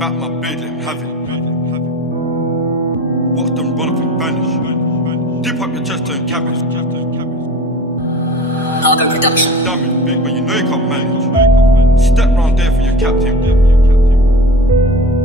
Back my bed, let him have it. Watch them run up and vanish. Dip up your chest, turn cabbage. Harder production. Damage big, but you know you can't manage. Step round there for your captain.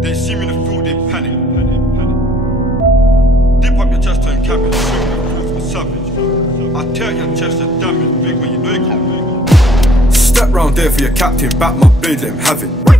They see me in the field, they panic. Dip up your chest, turn cabbage. Swing with force for savage. I tear your chest, to damage big, but you know you can't manage. Step round there for your captain. Back my blade, let him have it.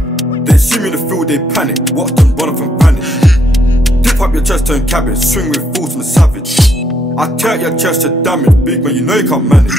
They see me in the field, they panic. Watch them run up and vanish. Dip up your chest, turn cabbage. Swing with force for savage. I tear your chest to damage big, but you know you can't manage.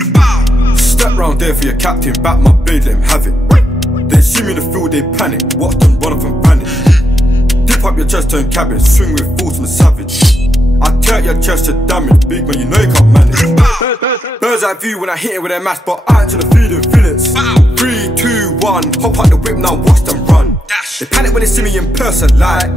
Step round there for your captain, back my blade, let him have it. They see me in the field, they panic. Watch them run up and vanish. Dip up your chest, turn cabbage, swing with from the savage. I tear your chest to damage, big man, you know you can't manage. Birds eye view when I hit it with their mask, but I ain't to the feeling feelings. Three, two, one, hop out the whip now, watch them run. They panic when they see me in person, like,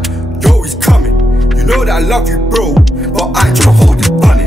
yo, he's coming. You know that I love you, bro, but I ain't tryna hold it bunny.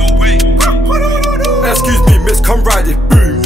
Excuse me, miss, come ride it, boom.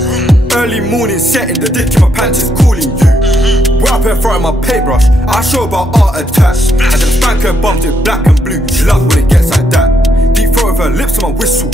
Early morning setting, the dick in my pants is calling you. Up in front of my paintbrush, I show about art attached. And then spank her bumps in black and blue, she loves when it gets like that. Deep throat with her lips on my whistle.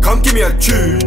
Come give me a tune.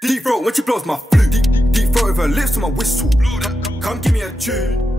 Deep throat when she blows my flute. Deep, deep throat with her lips on my whistle. Come, come give me a tune.